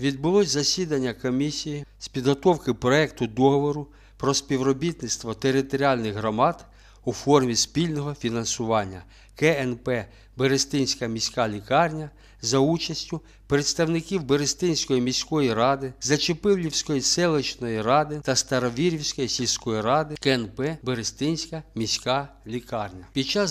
Відбулось засідання комісії з підготовки проекту договору про співробітництво територіальних громад у формі спільного фінансування КНП Берестинська міська лікарня за участю представників Берестинської міської ради, Зачепилівської селищної ради та Старовірівської сільської ради КНП Берестинська міська лікарня. Під час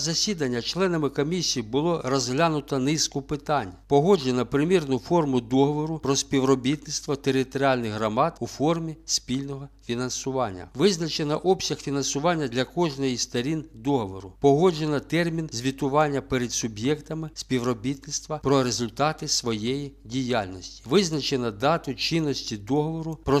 засідання членами комісії було розглянуто низку питань, погоджено примірну форму договору про співробітництво територіальних громад у формі спільного фінансування. Визначено обсяг фінансування для кожної із сторін договору. Погоджено термін звітування перед суб'єктами співробітництва про результати своєї діяльності. Визначено дату чинності договору про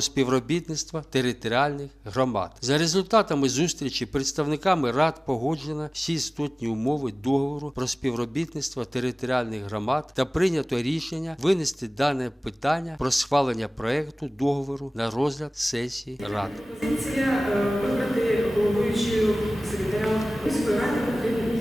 співробітництво територіальних громад. За результатами зустрічі представниками рад погоджено всі істотні умови договору про співробітництво територіальних громад та прийнято рішення винести дане питання про схвалення проекту договору на розгляд сесії рад. Пропозиція е, вибрати головуючою секретаря міської ради Катерину.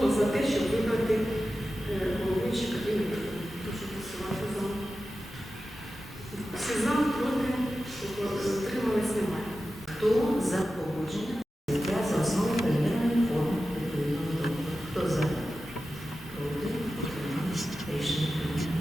Хто за те, щоб вибрати е, головуючу Катерину? Прошу голосувати за. Всі за, проти, утримались немає. Хто за погодження я за основу примірної форми відповідного договору? Хто за? Проти? Утримались? Рішення прийнято.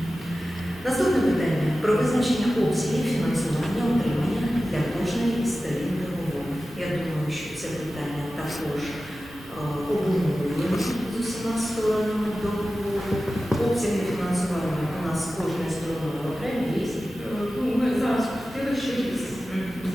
Наступне питання про визначення обсягів фінансування утримання для кожної із сторін договору. Я думаю, що це питання також е, обумовлено з усіма сторонами договору. Обсяги фінансування у нас кожної сторони окремо є. Ну, ми зараз хотіли, що є.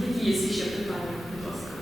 Які є ще питання, будь ласка.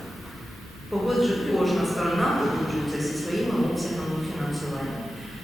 Погоджує кожна сторона погоджується зі своїми обсягами фінансування.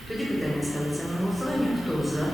Тоді питання ставиться на голосування. Хто за,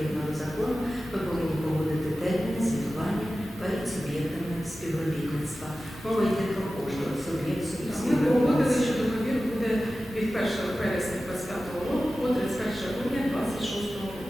відповідно до закону. Ми повинні погодити терміни звітування перед суб'єктами співробітництва. Мова йде про кожного суб'єкту Ми погодили, що договір буде від 1 вересня 25 року по 31 грудня 26 року.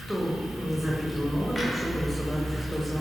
Хто за такі умови, прошу голосувати, хто за,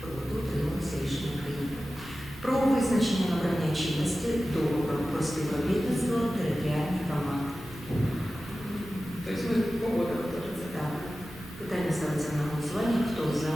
проти, утримався, рішення прийнято. Про визначення набрання чинності договору про співробітництво територіальних громад. Тобто ми погодили теж це. Так, питання ставиться на голосування, хто за,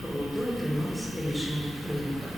проти, утримався, рішення прийнято.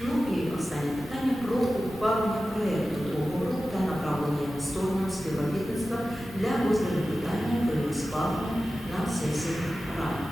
Ну і останнє питання про ухвалення проєкту договору та направлення сторону співробітництва для розгляду питання про схвалення на сесії ради.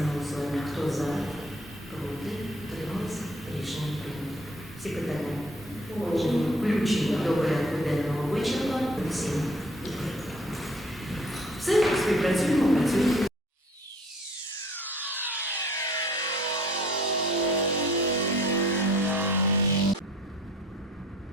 На голосування, хто за, проти, утримався, рішення прийнято. Всі питання включені до